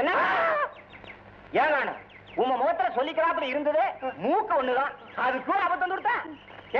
என்ன? ஏன் உங்க முகத்துல சொல்லிக்கிறாப்புல இருந்தது மூக்க ஒண்ணுதான். அதுக்கும் அபத்தம் கொடுத்தா?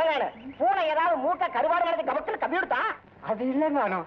ஏன் பூனை ஏதாவது மூக்க கருவாடு கிடக்கு கபத்துல கம்மி கொடுத்தா? அது இல்லை நானும்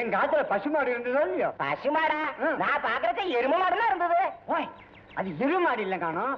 எங்க ஆத்துல பசுமாடு இருந்ததோ இல்லையோ? பசுமாடா. நான் பாக்குறதுக்கு எரும மாடுலாம் இருந்தது. ஓய் அது இருமாடு இல்லை காணோம்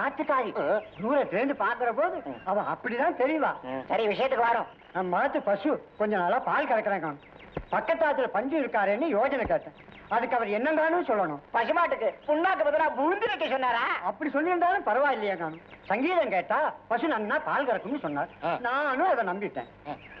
ஆத்துக்காரி. தூரத்துல இருந்து பாக்குற போது அவ அப்படிதான் தெரியவா சரி விஷயத்துக்கு வரோம். நம்ம மாத்து பசு கொஞ்ச நாளா பால் கறக்குறேன் காணும் பக்கத்து ஆத்துல பஞ்சு இருக்காருன்னு யோஜனை கேட்டேன். அதுக்கு அவர் என்னங்கானும் சொல்லணும். பசுமாட்டுக்கு புண்ணாக்கு பதிலா புழுந்து வைக்க சொன்னாரா? அப்படி சொல்லியிருந்தாலும் பரவாயில்லையா காணும். சங்கீதம் கேட்டா பசு நன்னா பால் கறக்கும்னு சொன்னார். நானும் அதை நம்பிட்டேன்.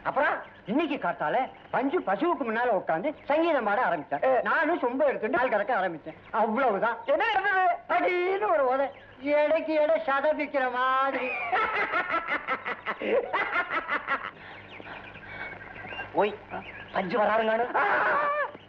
அப்புறம் இன்னைக்கு காத்தால பஞ்சு பசுவுக்கு முன்னால உட்காந்து சங்கீதம் பாட ஆரம்பிச்சேன். நானும் சொம்ப எடுத்துட்டு பால் கறக்க ஆரம்பிச்சேன். அவ்வளவுதான். என்ன நடந்தது? அப்படின்னு ஒரு உதை எடைக்கு எடை சதபிக்கிற மாதிரி. ஓய். பஞ்சு வராருங்கானு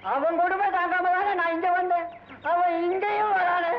அவன் கொடுமை தாங்காம தானே நான் இங்க வந்தேன். அவன் இங்கேயும் வரானே.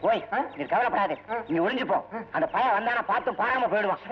ஓய்? நீ கவலைப்படாது. நீ ஒளிஞ்சு போ. அந்த பையன் வந்தானா பார்த்து பாராம போயிடுவான்.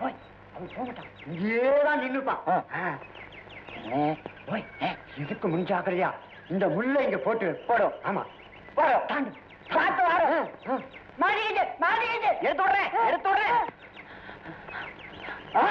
ஓய், அவன் போகட்டான் ஆ. ஆ. ஏ, ஓய், இதுக்கு முன்ஜாக்கிரதையா இந்த முள்ள இங்க போட்டு போடும் ஆமா. போடும் தாண்டு. பார்த்து வரோம் ஆ. மாட்டிக்கிச்சு, மாட்டிக்கிச்சு. எடுத்து விடுறேன் எடுத்து விடுறேன். ஆ,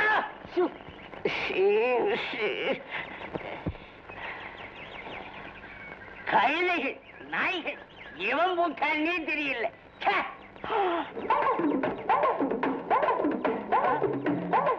கழுதைகள் நாய்கள் இவன் உன் கண்ணே தெரியல.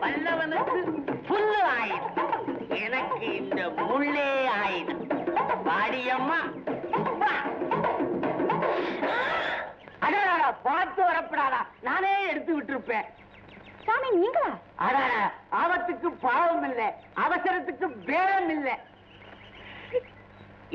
வல்லவனுக்கு புல்லு ஆயுதம் எனக்கு இந்த முள்ளே ஆயுதம் பாடியம்மா. அடடா பார்த்து வரப்படாதா. நானே எடுத்து விட்டிருப்பேன். சாமி நீங்களா? அடா ஆபத்துக்கு பாவம் இல்ல அவசரத்துக்கு பேரம் இல்ல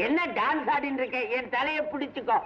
என்ன டான்ஸ் ஆடின்னு இருக்க? என் தலைய பிடிச்சுக்கோ.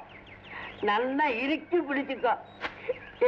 நல்லா இறுக்கி பிடிச்சுக்கோ.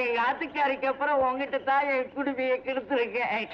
எங்க ஆத்துக்காரிக்கு அப்புறம் உங்ககிட்ட தான் என் குடுமையை கெடுத்துருக்கேன்.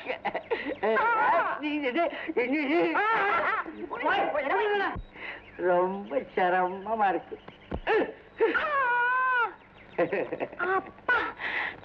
ரொம்ப சிரமமா இருக்கு.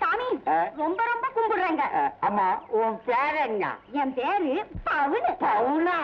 சாமி. ரொம்ப ரொம்ப கும்பிடுறேங்க. அம்மா உன் பேர் என்ன? என் பேரு பவுனு பவுனா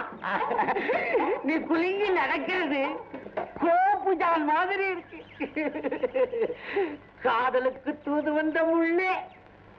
நீ குலுங்கி நடக்கிறது. கோபுஜான் மாதிரி இருக்கு. காதலுக்கு தூது வந்த முள்ளே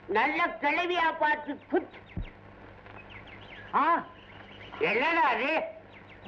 நல்ல கிளவியா பார்த்து குத்து ஆ என்னடா அது?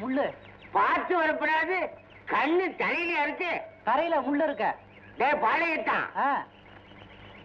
முள்ளு. பார்த்து வரப்படாது. கண்ணு தலையில இருக்கு. கரையில முள்ள இருக்க. டேய் பாளையத்தான். ஆ,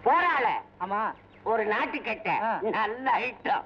போறாள. ஆமா. ஒரு நாட்டுக்கட்ட. நல்ல ஐட்டம்.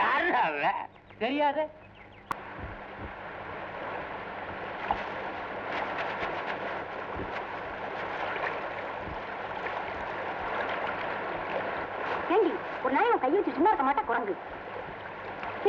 யாரு அவன் தெரியாது. ஏண்டி ஒரு நாள் உன் கையை வச்சு சும்மா இருக்க மாட்டா குரங்கு.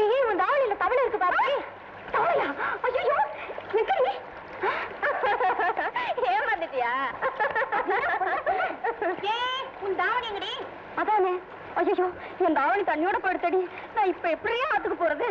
ஏய் உன் தாவணியில தவளை இருக்கு பாரு. தவளையா? ஐயோ நிக்கடி ஏமாந்துட்டியா ஏய் உன் தாவணி எங்கடி அதானே? ஐயோ என் தாவணி தண்ணியோட படுத்தடி நான் இப்ப எப்படியே ஆத்துக்கு போறது.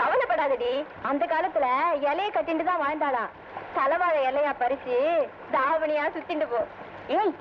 கவலைப்படாதடி. அந்த காலத்துல இலைய கட்டிட்டு தான் வாழ்ந்தாளாம். தலைவாழை இலையா பறிச்சு தாவணியா சுத்திண்டு போ. ஏய்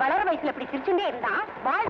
வளர வயசுல இப்படி சிரிச்சுட்டே இருந்தா வாழ்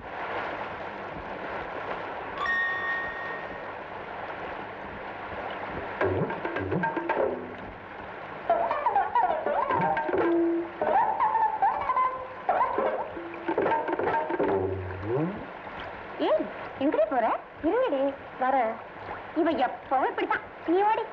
இவ எப்பவும் இப்படித்தான். நீ ஓடி.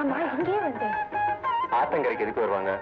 அம்மா இங்கே வந்து? ஆத்தங்கரைக்கு எதுக்கு வருவாங்க?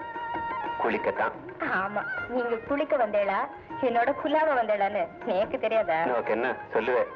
குளிக்கத்தான். ஆமா நீங்க குளிக்க வந்தேளா? என்னோட குலாவ வந்தேளான்னு எனக்கு தெரியாதா? உனக்கு என்ன? சொல்லுவேன்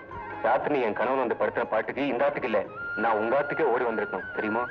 ராத்திரி என் கணவன் வந்து படுத்துற பாட்டுக்கு இந்த ஆத்துக்கு இல்ல. நான் உங்க ஆத்துக்கே ஓடி வந்திருக்கணும். தெரியுமா?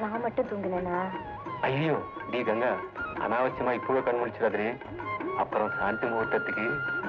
நான் மட்டும் தூங்கினேனா? ஐயோ டி கங்கா. அனாவசியமா இப்பவே கண் முடிச்சிடாதே அப்புறம் சாந்தி முகூர்த்தத்துக்கு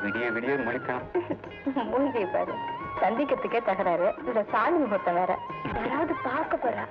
விடிய விடிய முழிக்கணும் மூஞ்சி பாரு சந்திக்கிறதுக்கே தகராறு. இதுல சாமி முகூர்த்தம் வேற. யாராவது பார்க்க போறா?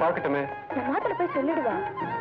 பாக்கட்டுமே நான் மாத்திர போய் சொல்லிடுவா.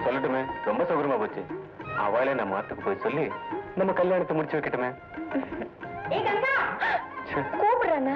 சொல்லட்டுமே. ரொம்ப சௌகரியமா போச்சு. அவளே நம்ம ஆத்துக்கு போய் சொல்லி நம்ம கல்யாணத்தை முடிச்சு வைக்கட்டுமே. கூப்பிடுறாங்க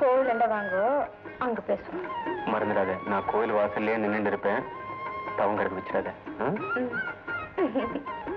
கோவில் வாங்கோ? அங்க பேசுவோம். மறந்துடாத. நான் கோயில் வாசல்லே நின்னுட்டு இருப்பேன். தவங்க எடுத்து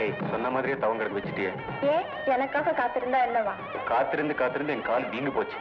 ஏய் சொன்ன மாதிரியே தவங்கிறது வச்சுட்டியே. ஏன் எனக்காக காத்திருந்தா என்னவா? காத்திருந்து காத்திருந்து என் கால் வீங்கி போச்சு.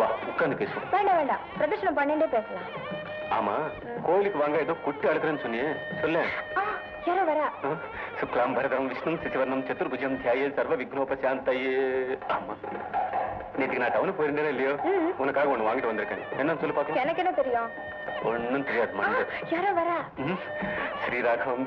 வா உட்காந்து பேசுவோம் வேண்டாம் வேண்டாம். பிரதர்ஷனம் பண்ணிட்டே பேசலாம். ஆமா கோயிலுக்கு வாங்க ஏதோ குட்டி அழுக்குறேன்னு சொன்னியே. சொல்லு. யாரோ வரா? சுக்லாம் பரதம் விஷ்ணு சிசுவர்ணம் சதுர்புஜம் தியாயே சர்வ விக்னோபசாந்தையே ஆமா. நேற்றுக்கு நான் டவுனுக்கு போயிருந்தேனே இல்லையோ. உனக்காக ஒண்ணு வாங்கிட்டு வந்திருக்கேன். என்னன்னு சொல்லி பார்க்கலாம். எனக்கு என்ன தெரியும்? ஒண்ணும் தெரியாது யாரோ வரா?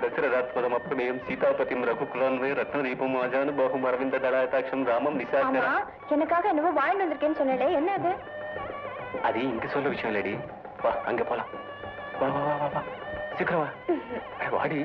தசரதாத்மதம் அப்ரமேயம் சீதாபதிம் ரகுகுலன்வே ரத்னதீபம் ஆஜானுபாகும் அரவிந்த தடாதாட்சம் ராமம் ஆமா நிசாச்சர எனக்காக என்னவோ வாங்கிட்டு வந்திருக்கேன்னு சொன்னடே என்ன அது? அது இங்க சொல்ல விஷயம் இல்லடி. வா அங்க போலாம். வா வா வா வா சீக்கிரம் வா. வாடி.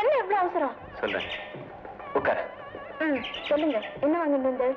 என்ன இவ்வளவு அவசரம்? சொல்றேன். உட்கார். ம் சொல்லுங்க. என்ன வாங்கிட்டு வந்து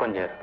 கொஞ்சம்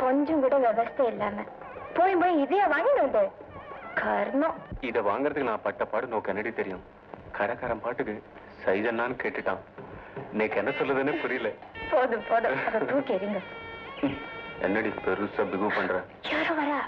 கொஞ்சம் கூட விவஸ்தை இல்லாம. போய் போய் இதையா வாங்கிட்டு வந்து? கர்ணம். இத வாங்குறதுக்கு நான் பட்ட பாடு நோக்கு என்னடி தெரியும்? கரகரம் பாட்டுக்கு சைஸ் என்னான்னு கேட்டுட்டான். இன்னைக்கு என்ன சொல்லுதுன்னு புரியல. போதும் போதும். அதை தூக்கி என்னடி பெருசா பிகு பண்ற? யாரோ வரா?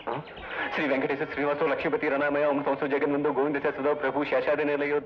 ಶ್ರೀ ವೆಂಕಟೇಶ ಶ್ರೀವಾಸೋ ಲಕ್ಷ್ಮೀಪತಿ ರಣಾಮಯ ಓಂ ಸಂಸೋ ಜಗನ್ಮಂದು ಗೋವಿಂದ ಸದೋ ಪ್ರಭು ಶಶಾದ ನಿಲಯೋ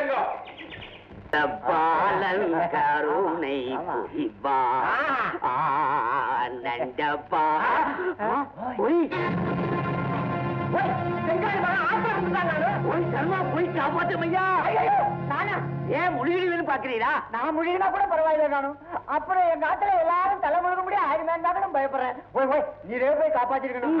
ஏன் முடியலன்னு பாக்குறீரா நான் முழுகினா கூட பரவாயில்ல நானும் அப்புறம் எங்க ஆத்துல எல்லாரும் தலை முழுக முடியும் ஆயிரம் இருந்தாலும் பயப்படுறேன். ஓய் ஓய் நீரே போய் காப்பாத்திருக்கணும்.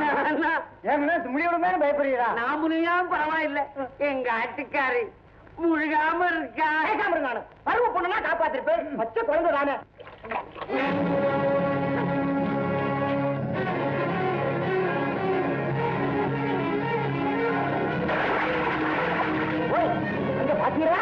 ஏங்கன்னா முடியணுமே பயப்படுறீரா? நான் முழுகாம பரவாயில்ல. எங்க ஆட்டுக்காரு முழுகாம இருக்கா கேட்காம இருங்க நானு பருவ பொண்ணுனா காப்பாத்திருப்பேன். பச்சை குழந்தை தானே. பாத்தீங்களா?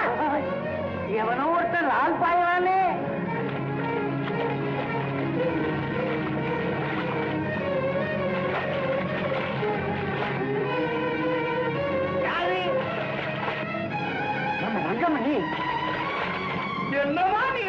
ஒருத்தன் லால் பாயவானே யாரு? நம்ம ரங்கமணி என்னவா நீ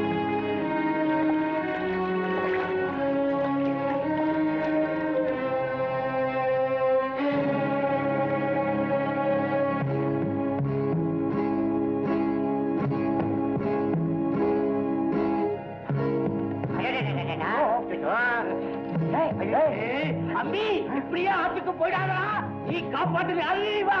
அம்பி இப்படியே ஆத்துக்கு போயிடாதா நீ காப்பாத்து அறிவா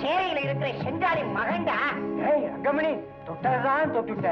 சேரையில இருக்கிற செஞ்சாலி மகன்டா. ஏய் ரங்கமணி தொட்டதான் தொட்டுட்ட.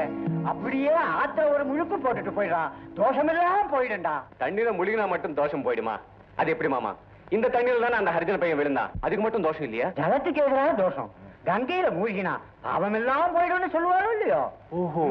அப்படியே ஆத்திர ஒரு முழுக்கு போட்டுட்டு போயிடான் தோஷமெல்லாம் போயிடும்டா. தண்ணீர முழுகினா மட்டும் தோஷம் போயிடுமா? அது எப்படி மாமா? இந்த தண்ணீர்ல தானே அந்த ஹரிஜன பையன் விழுந்தான் அதுக்கு மட்டும் தோஷம் இல்லையா? ஜலத்துக்கு எதிரான தோஷம். கங்கையில மூழ்கினா பாவம் எல்லாம் போயிடும்னு சொல்லுவாரோ இல்லையோ? ஓஹோ.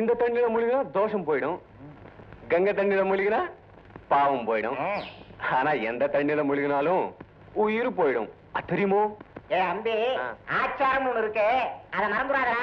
இந்த தண்ணீர முழுகினா தோஷம் போயிடும். கங்கை தண்ணீர முழுகினா பாவம் போயிடும். ஆனா எந்த தண்ணீர முழுகினாலும் உயிர் போயிடும். தெரியுமோ? ஏ அம்பி. ஆச்சாரம் ஒண்ணு இருக்கு. அத மறந்துடாதா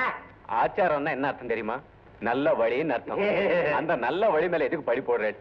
ஆச்சாரம்னா என்ன அர்த்தம் தெரியுமா? நல்ல வழின்னு அர்த்தம். அந்த நல்ல வழி மேல எதுக்கு பழி போடுறேன்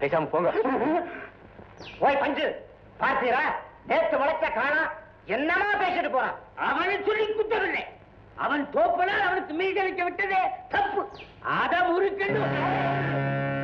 பேசாம போங்க. ஓய் பஞ்சு. பார்த்தீரா நேத்து முளைச்ச காணா என்னமா பேசிட்டு போறான்? அவனை சொல்லி குத்தவில்லை. அவன் தோப்பனால் அவனுக்கு மீதளிக்க விட்டதே. தப்பு. அத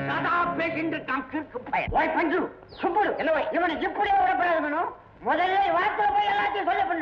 முறுக்கென்று சதா பேசின்றிருக்கான் கிறுக்கு பயன் ஓய் பஞ்சு சுப்புடு என்ன ஓய், இவனை இப்படி விடப்படாது வேணும் முதல்ல வார்த்தை போய் எல்லாத்தையும் சொல்ல பண்ணு.